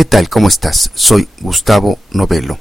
¿Qué tal? ¿Cómo estás? Soy Gustavo Novelo.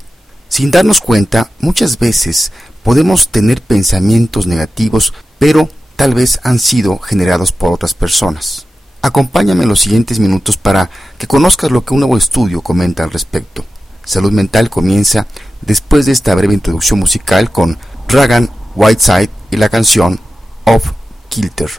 Sin darnos cuenta, muchas veces podemos tener pensamientos negativos, pero tal vez han sido generados por otras personas. Acompáñame en los siguientes minutos para que conozcas lo que un nuevo estudio comenta al respecto. Salud Mental comienza después de esta breve introducción musical con Dragon Whiteside y la canción Of Kilter.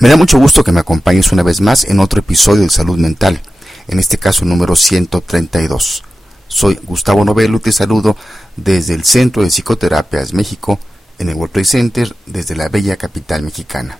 Me da mucho gusto que me acompañes una vez más en otro episodio de Salud Mental, en este caso número 132. Soy Gustavo Novelo y te saludo desde el Centro de Psicoterapias México, en el World Trade Center, desde la bella capital mexicana.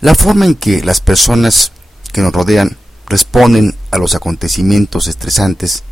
La forma en que las personas que nos rodean responden a los acontecimientos estresantes,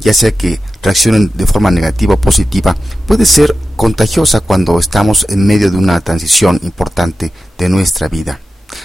ya sea que reaccionen de forma negativa o positiva, puede ser contagiosa cuando estamos en medio de una transición importante de nuestra vida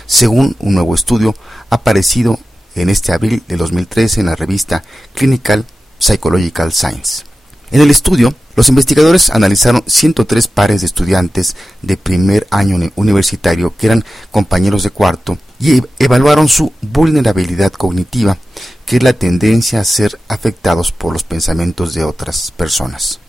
según un nuevo estudio aparecido en este abril de 2013 en la revista Clinical Psychological Science. En el estudio, los investigadores analizaron 103 pares de estudiantes de primer año universitario que eran compañeros de cuarto y evaluaron su vulnerabilidad cognitiva, que es la tendencia a ser afectados por los pensamientos de otras personas.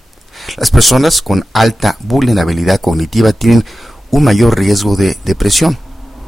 Las personas con alta vulnerabilidad cognitiva tienen un mayor riesgo de depresión,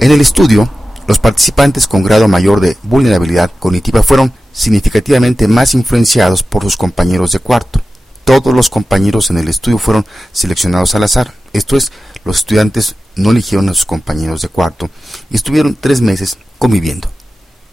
en el estudio, los participantes con grado mayor de vulnerabilidad cognitiva fueron significativamente más influenciados por sus compañeros de cuarto. Todos los compañeros en el estudio fueron seleccionados al azar, esto es, los estudiantes no eligieron a sus compañeros de cuarto y estuvieron tres meses conviviendo.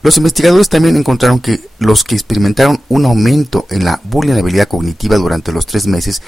Los investigadores también encontraron que los que experimentaron un aumento en la vulnerabilidad cognitiva durante los tres meses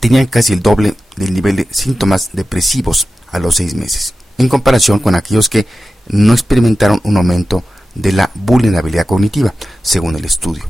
tenían casi el doble del nivel de síntomas depresivos a los seis meses en comparación con aquellos que no experimentaron un aumento de la vulnerabilidad cognitiva, según el estudio.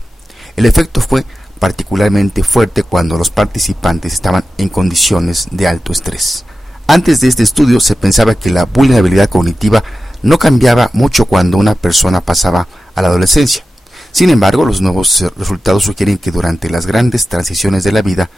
El efecto fue particularmente fuerte cuando los participantes estaban en condiciones de alto estrés. Antes de este estudio se pensaba que la vulnerabilidad cognitiva no cambiaba mucho cuando una persona pasaba a la adolescencia. Sin embargo, los nuevos resultados sugieren que durante las grandes transiciones de la vida,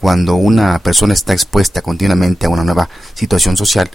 cuando una persona está expuesta continuamente a una nueva situación social,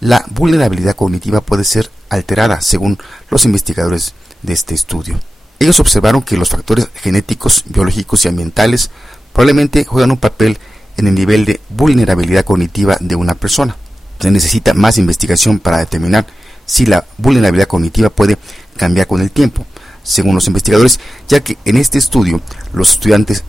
la vulnerabilidad cognitiva puede ser alterada, según los investigadores de este estudio. Ellos observaron que los factores genéticos, biológicos y ambientales probablemente juegan un papel en el nivel de vulnerabilidad cognitiva de una persona. Se necesita más investigación para determinar si la vulnerabilidad cognitiva puede cambiar con el tiempo, según los investigadores, ya que en este estudio los estudiantes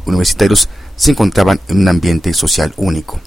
universitarios se encontraban en un ambiente social único.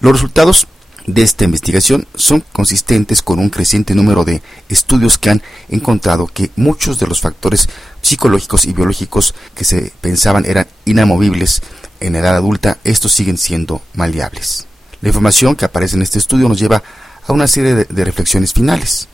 Los resultados de esta investigación son consistentes con un creciente número de estudios que han encontrado que muchos de los factores psicológicos y biológicos que se pensaban eran inamovibles en edad adulta, estos siguen siendo maleables. La información que aparece en este estudio nos lleva a una serie de, de reflexiones finales.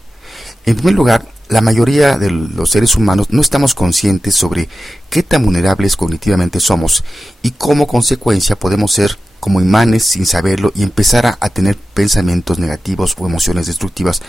En primer lugar, la mayoría de los seres humanos no estamos conscientes sobre qué tan vulnerables cognitivamente somos y como consecuencia podemos ser como imanes sin saberlo y empezar a, tener pensamientos negativos o emociones destructivas,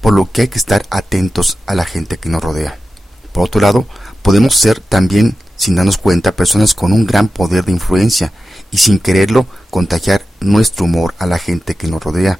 por lo que hay que estar atentos a la gente que nos rodea. Por otro lado, podemos ser también, sin darnos cuenta, personas con un gran poder de influencia y sin quererlo contagiar nuestro humor a la gente que nos rodea,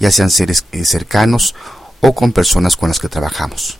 ya sean seres eh, cercanos o con personas con las que trabajamos.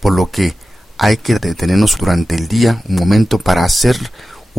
Por lo que hay que detenernos durante el día un momento para hacer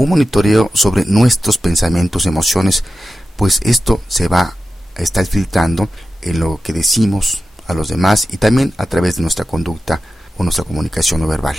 un monitoreo sobre nuestros pensamientos, emociones, pues esto se va a estar filtrando en lo que decimos a los demás y también a través de nuestra conducta o nuestra comunicación no verbal.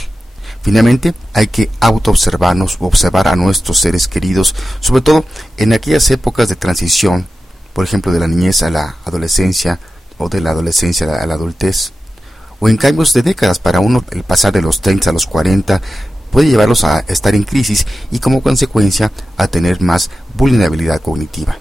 Finalmente, hay que autoobservarnos, observar a nuestros seres queridos, sobre todo en aquellas épocas de transición por ejemplo, de la niñez a la adolescencia o de la adolescencia a la adultez. O en cambios de décadas, para uno el pasar de los 30 a los 40 puede llevarlos a estar en crisis y como consecuencia a tener más vulnerabilidad cognitiva.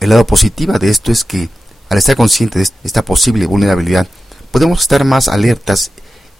El lado positivo de esto es que al estar consciente de esta posible vulnerabilidad, podemos estar más alertas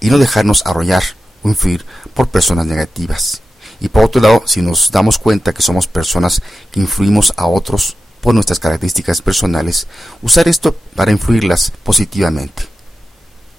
y no dejarnos arrollar o influir por personas negativas. Y por otro lado, si nos damos cuenta que somos personas que influimos a otros por nuestras características personales, usar esto para influirlas positivamente.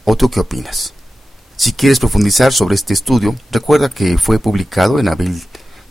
¿O tú qué opinas? Si quieres profundizar sobre este estudio, recuerda que fue publicado en abril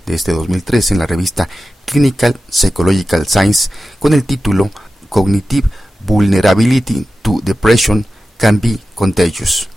de este 2013 en la revista Clinical Psychological Science con el título Cognitive Vulnerability to Depression Can Be Contagious.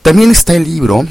También está el libro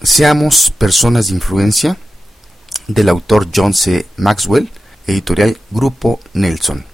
Seamos Personas de Influencia del autor John C. Maxwell, editorial Grupo Nelson.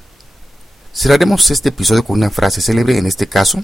Cerraremos este episodio con una frase célebre, en este caso,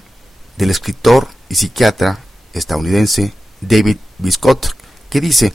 del escritor y psiquiatra estadounidense David Biscott, que dice,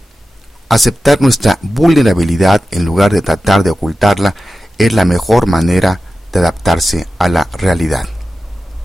aceptar nuestra vulnerabilidad en lugar de tratar de ocultarla es la mejor manera de adaptarse a la realidad.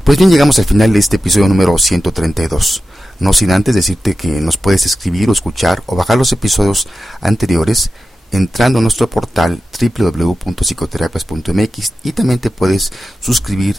Pues bien, llegamos al final de este episodio número 132. No sin antes decirte que nos puedes escribir o escuchar o bajar los episodios anteriores entrando a nuestro portal www.psicoterapias.mx y también te puedes suscribir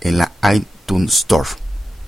en la iTunes Store.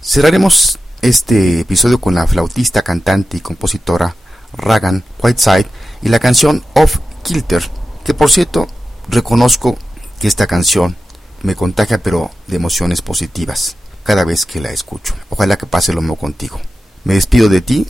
Cerraremos este episodio con la flautista, cantante y compositora Ragan Whiteside y la canción Off Kilter, que por cierto reconozco que esta canción me contagia pero de emociones positivas cada vez que la escucho. Ojalá que pase lo mismo contigo. Me despido de ti,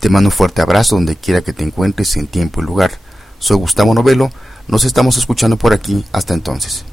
te mando un fuerte abrazo donde quiera que te encuentres en tiempo y lugar. Soy Gustavo Novelo, nos estamos escuchando por aquí, hasta entonces.